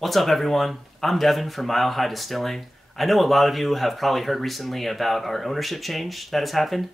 What's up, everyone? I'm Devin from Mile Hi Distilling. I know a lot of you have probably heard recently about our ownership change that has happened.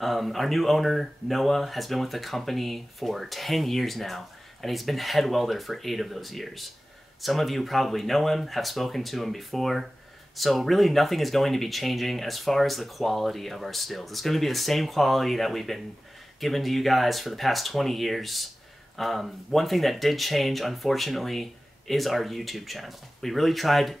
Um, our new owner, Noah, has been with the company for 10 years now, and he's been head welder for eight of those years. Some of you probably know him, have spoken to him before, so really nothing is going to be changing as far as the quality of our stills. It's going to be the same quality that we've been given to you guys for the past 20 years. Um, one thing that did change, unfortunately, is our YouTube channel. We really tried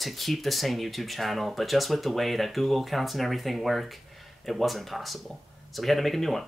to keep the same YouTube channel, but just with the way that Google accounts and everything work, it wasn't possible. So we had to make a new one.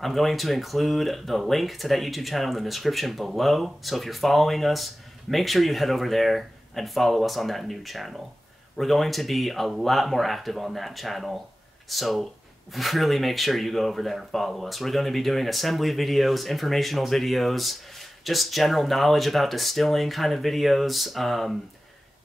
I'm going to include the link to that YouTube channel in the description below, so if you're following us, make sure you head over there and follow us on that new channel. We're going to be a lot more active on that channel, so really make sure you go over there and follow us. We're going to be doing assembly videos, informational videos, just general knowledge about distilling kind of videos, um,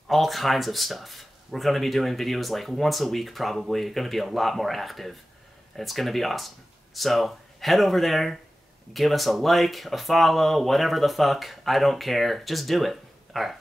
all kinds of stuff. We're going to be doing videos like once a week probably. It's going to be a lot more active, and it's going to be awesome. So head over there, give us a like, a follow, whatever the fuck. I don't care. Just do it. All right.